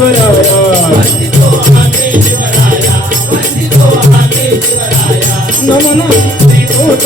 आम्ही शिवराया नमन देतो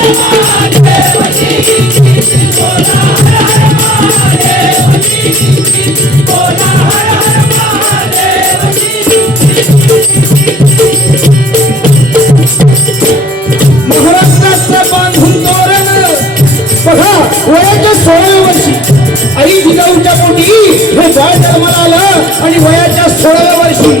बाळ जन्माला आलं आणि वयाच्या सोळाव्या वर्षी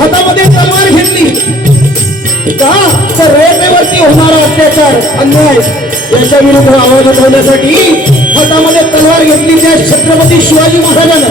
हातामध्ये तलवार घेतली. का? तर रेल्वेवरती होणारा अत्याचार अन्याय याच्या विरुद्ध आवाज उठवण्यासाठी हातामध्ये तलवार घेतली त्या छत्रपती शिवाजी महाराजांना.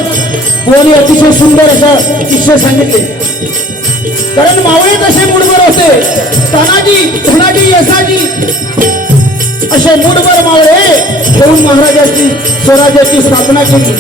कोणी अतिशय सुंदर असा किस्से सांगितले. कारण मावळे तसे मुडबर होते. तानाजी धनाजी यसाजी असे मुठभर मावळे घेऊन महाराजाची स्वराज्याची स्थापना केली.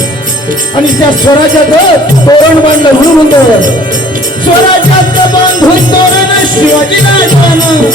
आणि त्या स्वराज्याचं तोरण बांधलं म्हणून म्हणतो स्वराज्याचं बांधून तोरण शिवाजी राजानं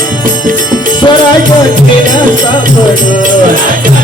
स्वराज केलं स्थापन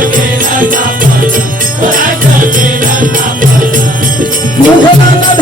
मुघलांना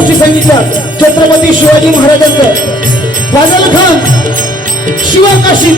गोष्टी सांगितल्या. छत्रपती शिवाजी महाराजांचं. फाजल खान शिवाकाशी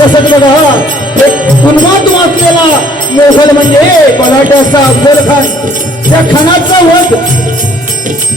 तसंच बघा एक उन्माद वाचलेला मोघल म्हणजे बलाट्याचा अफजल खान. त्या खानाचा वध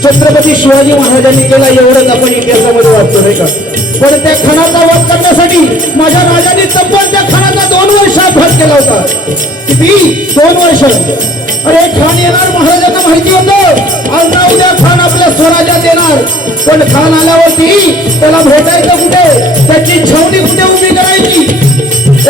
छत्रपती शिवाजी महाराजांनी केला एवढंच आपण इतिहासामध्ये वाचतो नाही का? पण त्या खानाचा वध करण्यासाठी माझ्या राजाने तब्बल त्या खानाचा दोन वर्ष अभ्यास केला होता. किती? दोन वर्ष. अरे खान येणार महाराजांना माहिती होतं. आज ना उद्या खान आपल्या स्वराज्यात येणार. पण खान आल्यावरती त्याला भेटायचं कुठे? त्याची छावणी कुठे उभी करायची?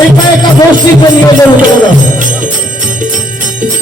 एका एका गोष्टीचं नियोजन होतं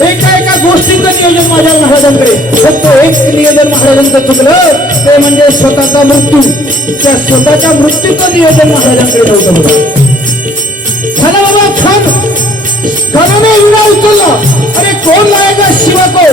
एका एका गोष्टीचं नियोजन माझ्या महाराजांकडे. फक्त एक नियोजन महाराजांचं चुकलं. ते म्हणजे स्वतःचा मृत्यू. त्या स्वतःच्या मृत्यूचं नियोजन महाराजांकडे नव्हतं झालं बाबा खान. खानाने विडा उचलला. अरे कोण लायका शिवा को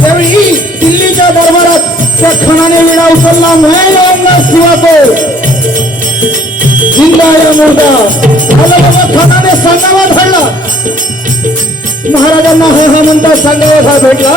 त्यावेळी दिल्लीच्या दरबारात त्या खानाने विडा उचलला. नाही लाऊंगा शिवा को जिंदा मुर्दा. झालं बाबा खानाने सांगावा धाडला महाराजांना हा हा म्हणता सांगावा हा भेटला.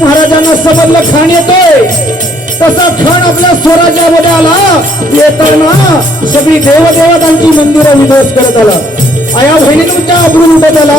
महाराजांना समजलं खाण येतोय. तसा खाण आपल्या स्वराज्यामध्ये आला. येताना सगळी देवदेवतांची मंदिरं विध्वस्त करत आला. आया बहिणींच्या अब्रून उभं आला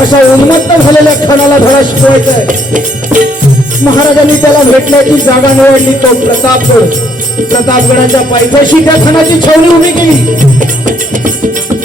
अशा उन्मत्त झालेल्या खानाला धडा शिकवायचा महाराजांनी त्याला भेटण्याची जागा निवडली तो प्रतापगड. प्रतापगडाच्या पायथ्याशी त्या खानाची छावणी उभी केली.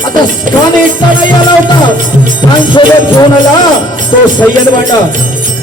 आता खान एकटा नाही आला होता खान सोबत घेऊन आला तो सय्यद बांडा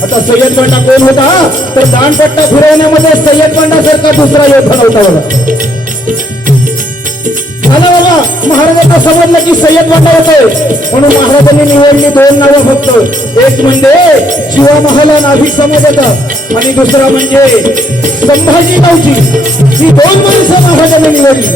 आता सय्यद बांडा कोण होता? तर दानपट्टा फिरवण्यामध्ये सय्यद बांडा सारखा दुसरा योद्धा नव्हता महाराजांना समजलं की सय्यद बांडा होतोय. म्हणून महाराजांनी निवडली दोन नावं फक्त. एक म्हणजे शिवा महाला नाभिक समाजाचा आणि दुसरा म्हणजे संभाजी गावची ही दोन माणसं महाराजांनी निवडली.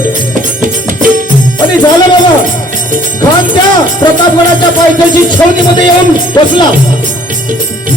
आणि झालं बाबा खान त्या प्रतापगडाच्या पायथ्याची छावणीमध्ये येऊन बसला.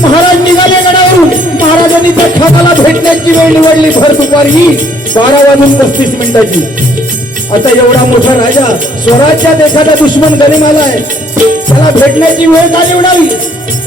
महाराज निघाले गडावरून. महाराजांनी त्या खानाला भेटण्याची वेळ निवडली. भर दुपारी बारा वाजून पस्तीस मिनिटाची. आता एवढा मोठा राजा स्वराज्यात एखादा दुश्मन गरीम आलाय त्याला भेटण्याची वेळ का निवडावी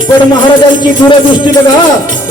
पण महाराजांची दूरदृष्टी बघा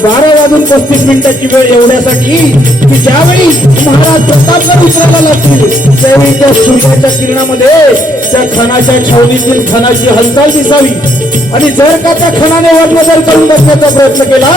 बारा वाजून पस्तीस मिनिटाची वेळ एवढ्यासाठी की ज्यावेळी महाराज प्रतापगड उतरायला लागतील त्यावेळी त्या सूर्याच्या किरणामध्ये त्या खणाच्या छावणीतील खणाची हालचाल दिसावी. आणि जर का त्या खानाने वडनजर करून बसण्याचा प्रयत्न केला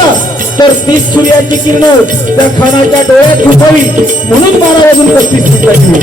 तर तीच सूर्याची किरण त्या खानाच्या डोळ्यात घुसावी म्हणून बारा वाजून पस्तीस मिनिटाची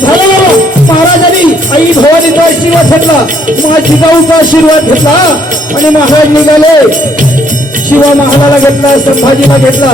झालं बाबा महाराजांनी आई भवानीचा आशीर्वाद घेतला. माझी जाऊचा आशीर्वाद घेतला. आणि महाराज निघाले. शिवा महालाला घेतला संभाजीला घेतला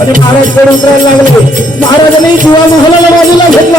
आणि महाराजकडे उतरायला लागले. महाराजांनी जीवा महालाला बाजूला घेतला.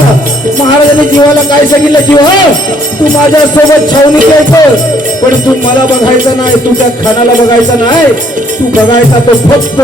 महाराजांनी जीवाला काय सांगितलं? जीवा तू माझ्या सोबत छावणी घ्यायचं पण तू मला बघायचं नाही तुझ्या खानाला बघायचं नाही. तू बघायचा तो फक्त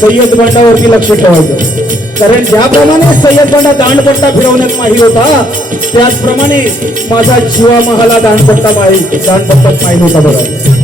सय्यद बंडावरती लक्ष ठेवायचं. कारण ज्याप्रमाणे सय्यद बंडा दांडपट्टा फिरवण्यात माहीर होता त्याचप्रमाणे माझा जीवा महाला दांडपट्टा माहीत दांडपट्टात माहीत होता बघा.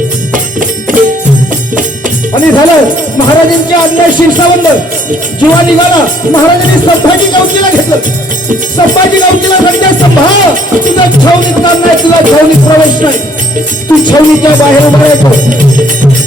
आणि झालं. महाराजांच्या आज्ञा शिरसावंद जीवा निघाला महाराजांनी संभाजी गावकीला घेतलं. संभाजी गावकीला सांगते संभा तुझा छावणीत काम नाही तुझा छावणीत प्रवेश नाही. तू छावणीच्या बाहेर उभा बर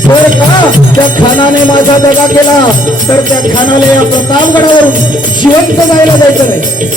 तर का? त्या खानाने माझा दगा केला. तर त्या खानाला या प्रतापगडावरून जिवंत जायला जायचं नाही.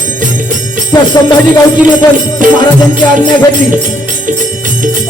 त्या संभाजी गावकीने पण महाराजांची आज्ञा घेतली.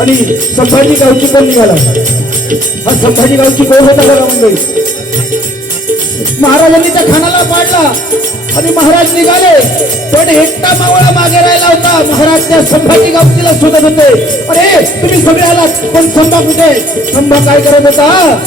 आणि संभाजी गावची पण निघाला. हा संभाजी गावची कोण होता बघा मंडळी महाराजांनी त्या खानाला पाडला आणि महाराज निघाले. पण एकटा मावळा मागे राहिला होता. महाराज त्या संभाजी गावतीला शोधत होते. अरे तुम्ही सगळे आलात पण संभा कुठे संभा काय करत होता?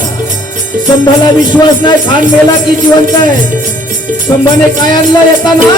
संभाला विश्वास नाही खान मेला की जिवंत आहे. संभाने काय आणलं येताना?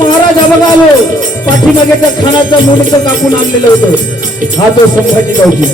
महाराज बघा आलो. पाठीमागे त्या खानाचं मुंडकं कापून आणलेलं होतं. हा तो संभाजी गावची.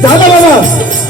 झालं बाबा.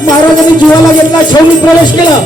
महाराजांनी जीवाला घेतला छावणीत प्रवेश केला.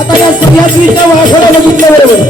आता या सह्याद्रीच्या वाघाला बघितलं बरोबर.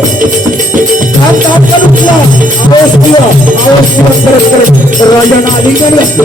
खान तात्काळ उठला. आवाज किंवा आवाज किंवा करत करत राजाला आलिंगन घातलं.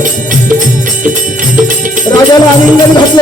राजाला आलिंगन घातलं.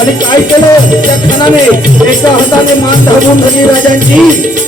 आणि काय केलं? त्या खानाने एका हाताने मान धावून धरली राजांची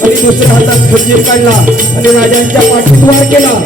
आणि दुसऱ्या हातात खंजीर काढला. आणि राजांच्या पाठीत वार केला.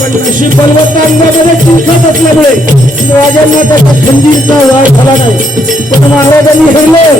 पण नशीब बलवत्ता अंगामध्ये चिंखत असल्यामुळे राजांना त्याचा खंजीरचा वाढ झाला नाही. पण महाराजांनी हेरलं.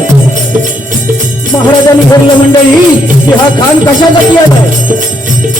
महाराजांनी हरलं मंडळी की हा खान कशासाठी आलाय?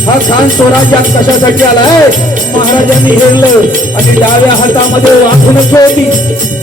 हा खान स्वराज्यात कशासाठी आलाय? महाराजांनी हेरलं आणि डाव्या हातामध्ये वाघनख होती.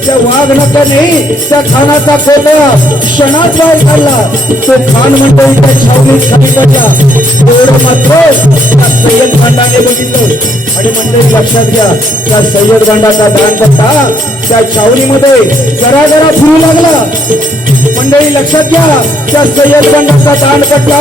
त्या वाघनखाने त्या खानाचा कोपरा क्षणात बाहेर काढला तो खान मंडळी त्या छावणीत खाली पडला एवढं मात्र त्या सय्यद भांडाने बघितलं. आणि मंडळी लक्षात घ्या त्या सय्यद भांडाचा पत्ता त्या छावणीमध्ये जरा जरा फिरू लागला. मंडळी लक्षात घ्या. त्या सय्यद बंडाचा दांडपट्टा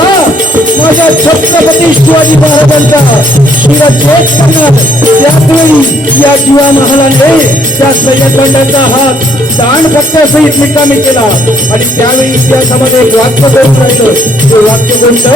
माझ्या छत्रपती शिवाजी महाराजांचा शिरच्छेद करणार. त्याचवेळी या जीवा महालाने त्या सय्यद बंडाचा हात दांडपट्ट्यासहित निकामी केला. आणि त्यावेळी इतिहासामध्ये एक वाक्य बोलून राहिलं. ते वाक्य कोणतं?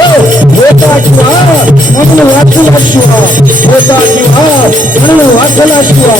होता शिवा म्हणून वाचला शिवा. होता शिवा म्हणून वाचला शिवा.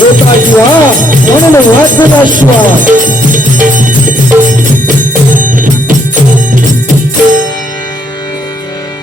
होता शिवा म्हणून वाचला शिवा.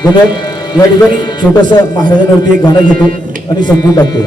धन्यवाद. या ठिकाणी छोटस महाराजांवरती एक गाणं घेतो आणि संपून टाकतो.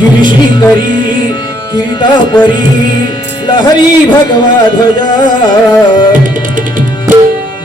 गिरीशी करी किरीटापरी लहरी भगवा ध्वजा.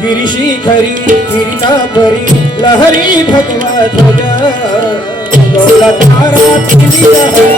गिरीशी खरी किरीटापरी लहरी भगवा ध्वजा. गौला तारा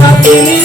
तारा तिली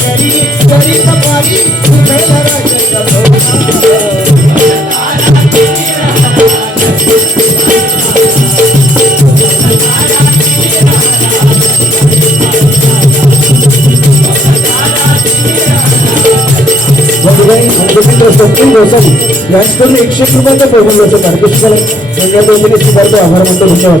ठिकाणी गोविंद्र स्वप्नील गोसावी यांच्याकडून एकशे एक रुपयाचं प्रबंध होतं मार्गदर्शकाला मंडळाच्या वतीने स्वीकारतो आभार म्हणतो धन्यवाद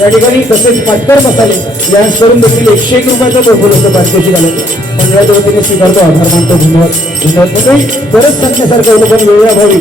या ठिकाणी तसेच पाटकर मसाले यांच्याकडून देखील एकशे एक रुपयाचा प्रबंध होतं मार्गदर्शक आलं मंडळाच्या वतीने स्वीकारतो आभार मानतो धन्यवाद. धन्यवाद. म्हणजे मंडळी परत सांगण्यासारखं होतं पण वेळाभावी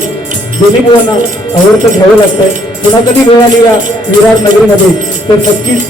दोन्ही मुलांना आवडतं घ्यावं लागतंय. पुन्हा कधी वेळ आली या विरार नगरीमध्ये तर नक्कीच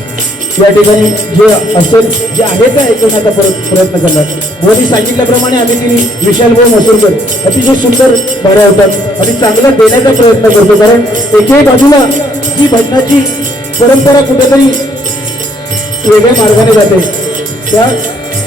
या ठिकाणी जे असेल जे आहे ते ऐकवण्याचा प्रयत्न करणार. मोदी सांगितल्याप्रमाणे आम्ही तिने विशाल भाऊ मसूरकर अतिशय सुंदर भाऱ्या होतात. आणि चांगला देण्याचा प्रयत्न करतो. कारण एकही बाजूला जी भजनाची परंपरा कुठेतरी वेगळ्या मार्गाने जाते. त्या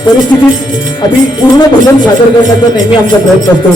परिस्थितीत आम्ही पूर्ण भजन सादर करण्याचा नेहमी आमचा प्रयत्न असतो.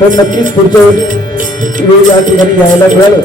तर नक्कीच पुढच्या वेळी या ठिकाणी यायला मिळालं.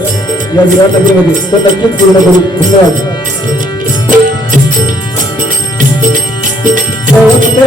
या विराट तर नक्कीच पूर्ण करू. धन्यवाद.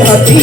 हाती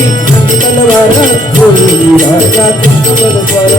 तलवार बोली राजा कृष्ण बलवार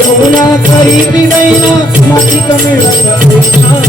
यमुना करी दैना माती कमिळाला प्रेमा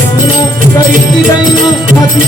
यमुना करीती दैना माती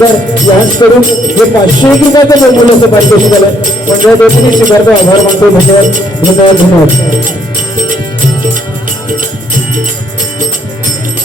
श्रीहंकर यांकडून हे पाचशे एक रुपयाचं बोलवलं पाचशे झालं मंडळ देखील स्वीकारतो आभार मानतो धन्यवाद धन्यवाद धन्यवाद.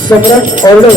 सम्राट ऑर्डर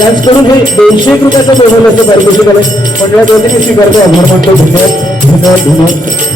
यांच्याकडून हे दोनशे एक रुपयाचं बोलवलं पारितोषिक आलं मंडळात वतीने स्वीकारतो आभार मानतो धन्यवाद धन्यवाद धन्यवाद.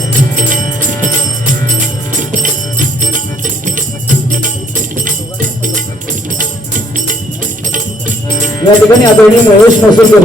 या ठिकाणी आदरणीय महेश मसूरकर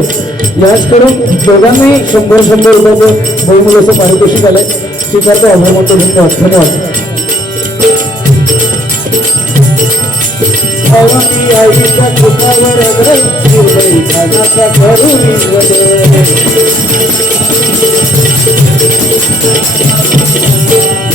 याचकडून दोघांनाही शंभर शंभर रुपयाचं बहुमूल्याचं पारितोषिक आलंय. स्वीकारतो आभार मानतो. धन्यवाद. धन्यवाद.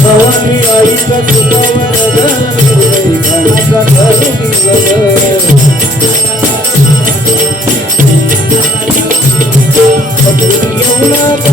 भवानी आईच्या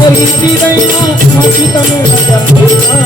यमुना परिती दैना माती तमिळाला प्रेमा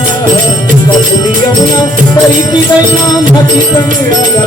कपुली यमुना परिती दैना माती तमिळाला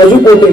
राजू पोटे.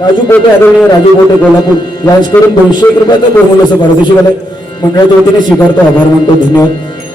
राजू पोटे आदरणीय राजू पोटे कोल्हापूर. यांच्याकडून दोनशे एक रुपयाचं बहुमूल्याचं पारितोषिक आलंय. मंडळाच्या वतीने स्वीकारतो आभार मानतो. धन्यवाद.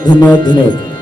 धन्यवाद. धन्यवाद.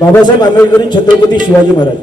बाबासाहेब आंबेडकर छत्रपती शिवाजी महाराज.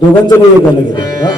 दोघांचं मी एक गाणं घेतो हा?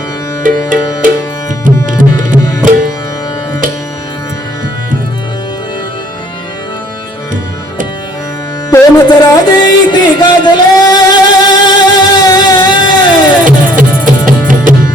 दोन राजे इथे गाजले.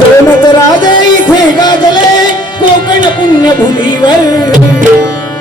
दोन राजे इथे गाजले कोकण पुण्यभूमीवर.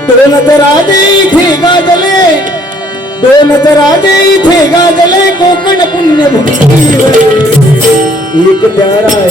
दोन राजे इथे गाजले दोन राजे इथे गाजले कोकण पुण्यभूमीवर. एक प्यारा आहे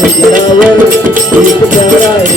एक प्यारा आहे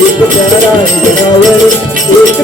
एक प्यारा एक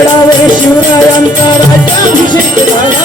रायगडावर शिवरायांचा राज्याभिषेक झाला.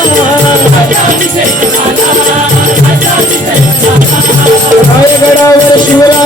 रायगडावर शिवराय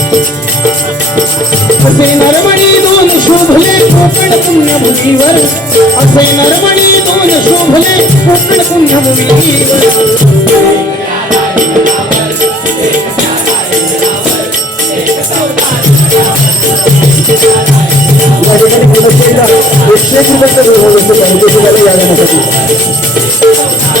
いいね。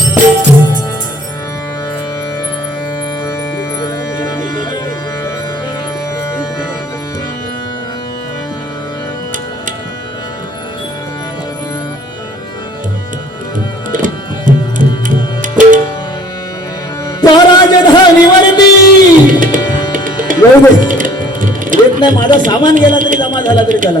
झाला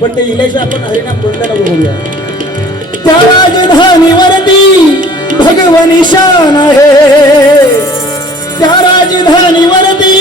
पण ते इलेशिवाय आपण हरिनाम कोणत्या नको बोलूया त्या राजधानीवरती भगवनी शान आहे. त्या राजधानीवरती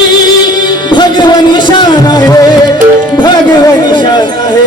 भगवनी शान आहे. भगवनी शान आहे.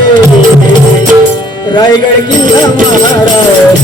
रायगड किल्ला महाराज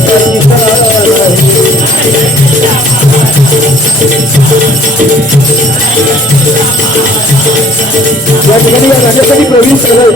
या ठिकाणी या राज्यासाठी प्रवीण सरळ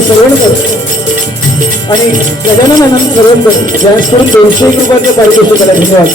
सरवणकर आणि गजानन सरवणकर यांच्याकडून दोनशे एक रुपयाचे पारितोषिक आला धन्यवाद.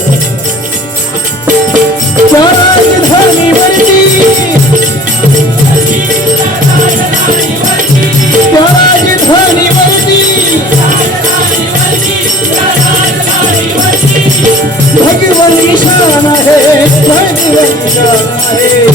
त्या निशान आहे भगवती शान आहे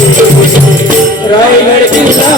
रायगड किल्ला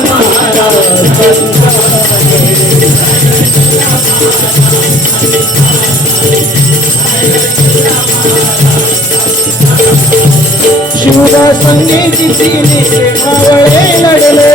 शिवबा संगेची सीने प्रेमावळे लढले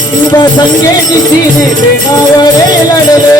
शिवबा संगे सीने प्रेमावळे लढले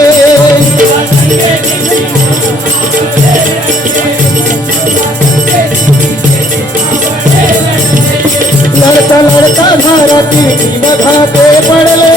लढता लढता धारातील घाते पडले.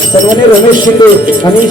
सर्वांनी रमेश शिंदे आणि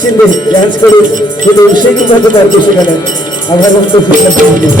शिंदे यांच्याकडे हे दोनशे रुपयाचं पारितोषिक आलं आभार मानतो श्रीमंत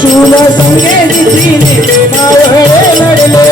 शिवला संगे जिथीने मावळे लढले.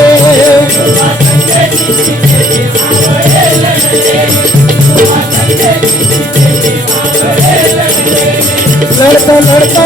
लढता लढता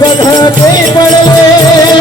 बघा ते पडले.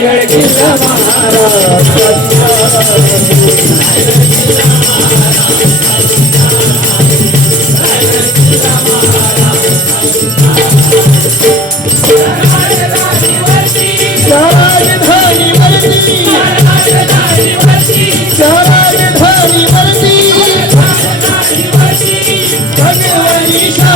रायगड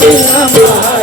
किल्ला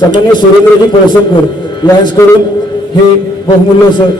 सन्मान्य सुरेंद्रजी पळसणकर यांच्याकडून हे बहुमूल्य असं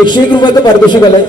एकशे एक रुपयाचं पारितोषिक आलंय.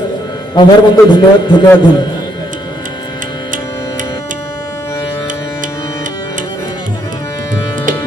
आभार मानतो धन्यवाद धन्यवाद धन्यवाद.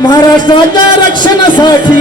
महाराष्ट्राच्या रक्षणासाठी.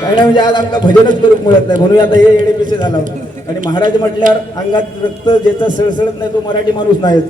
काय नाही म्हणजे आज आमका भजनच करूक मिळत नाही. म्हणून आता हे एडीपीसी झाला होता. आणि महाराज म्हटल्यावर अंगात रक्त ज्याचा सळसळत नाही तो मराठी माणूस नाही.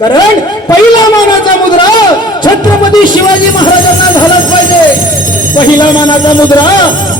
कारण पहिला मानाचा मुद्रा छत्रपती शिवाजी महाराजांना झालाच पाहिजे. पहिला मानाचा मुद्रा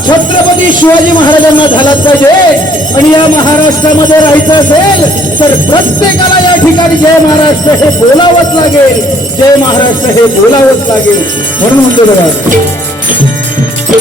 छत्रपती शिवाजी महाराजांना झालाच पाहिजे. आणि या महाराष्ट्रामध्ये राहायचं असेल तर प्रत्येकाला या ठिकाणी जय महाराष्ट्र हे बोलावंच लागेल. जय महाराष्ट्र हे बोलावंच लागेल. म्हणून म्हणतो बघा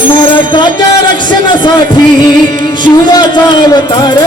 महाराष्ट्राच्या रक्षणासाठी शिवाचा अवतार.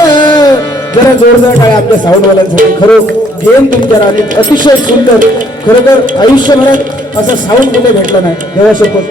जरा जोरदार काय आपल्या साऊंडवाल्यांसाठी खरं गेम तुमच्या राणी अतिशय सुंदर. खरोखर आयुष्यभरात असा साऊंड कुठे भेटला नाही. देवा शपथ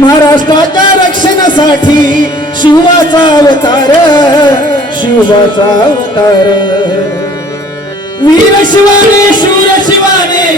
महाराष्ट्राच्या रक्षणासाठी शिवाचा अवतार. शिवाचा अवतार. वीर शिवाने शूर शिवाने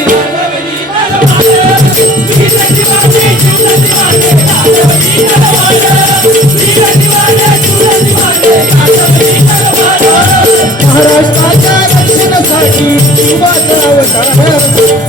महाराष्ट्राच्या रक्षणासाठी शिवाचा अवतार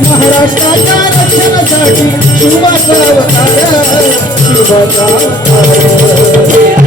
महाराष्ट्राच्या रक्षणासाठी शिवाचा अवतार शिवाचा अवतार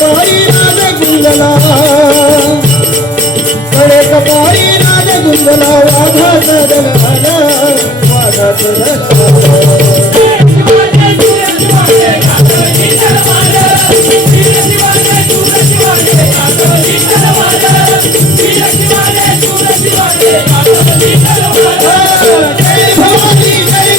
कडे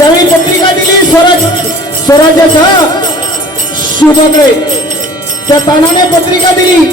त्यावेळी पत्रिका दिली स्वराज स्वराज्याच्या शुभाकडे त्या तानाने पत्रिका दिली.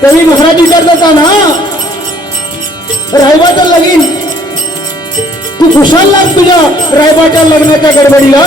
त्यावेळी महाराज विचारतात ताना तर लगीन. तू खुशाल लाग तुझ्या रायबाच्या लग्नाच्या गडबडीला?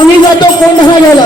आम्ही जातो कोंढा घ्यायला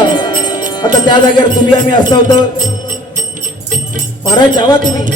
आता त्या जागेवर तुम्ही आम्ही असं होतं महाराज जावा तुम्ही.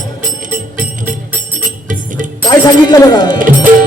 काय सांगितलं बघा?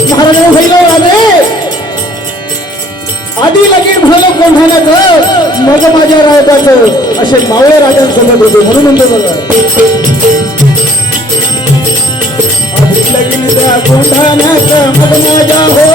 महाराजांनी सांगितलं राजे. आधी लगीन झालं कोंढाण्याचं मग माझ्या रायबाचं असे मावळे राजांसोबत होते म्हणून म्हणतो बघा. लगीन त्या कोंढाण्याचं मग माझ्या हो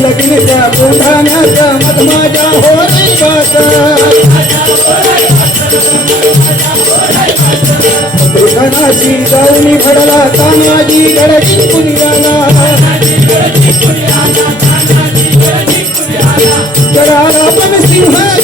लगीन त्या कोंढाण्याचं मग माझ्या हो कानाची जाऊनी भडला तानाजी गडजी पुण्याला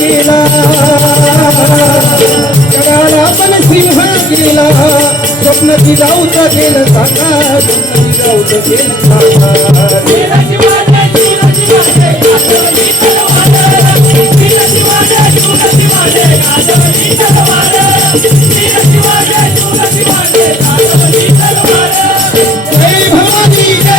गेला गडाला पण सिंह गेला स्वप्नची जाऊच गेल साकार जाऊच गेल साकार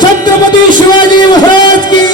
छत्रपती शिवाजी महाराज की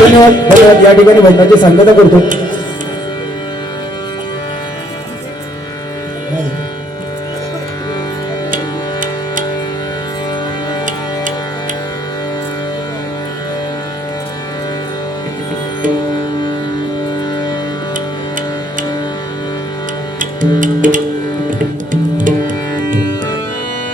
धन्यवाद धन्यवाद. या ठिकाणी भजनाची सांगता करतो.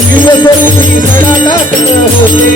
दिवसरूपी सडा टाकला होते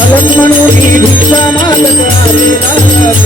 अलग म्हणून भिक्षा मागत आले रागात.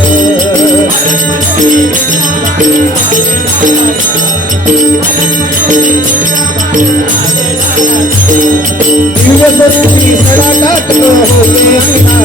सडा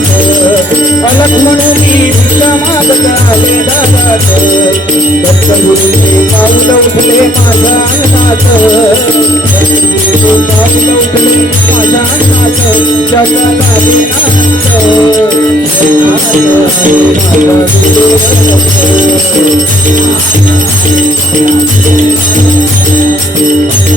होते अंगणात अलग म्हणून भिक्षा मागत आले दादात दत्तगुरूंचे पाऊल उठले माझ्या अंगणात पाऊल उठले माझ्या जगा लागे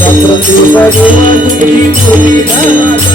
माझ्या गुरुदेव देवा तुझी मुली गानात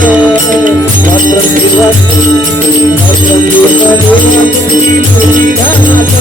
रात्रंदिवसा रात्रंदिवसा देवा तुझी मुली गानात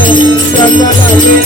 जगा लागे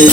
या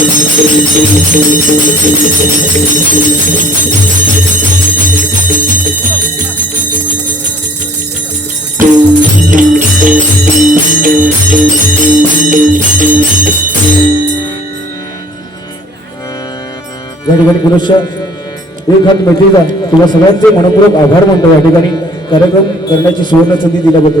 ठिकाणी पुनश्च एक हात मैत्रीचा तुला सगळ्यांचे मनपूर्वक आभार मानतो. या ठिकाणी कार्यक्रम करण्याची सुवर्ण संधी दिल्याबद्दल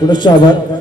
पुनश्च आभार.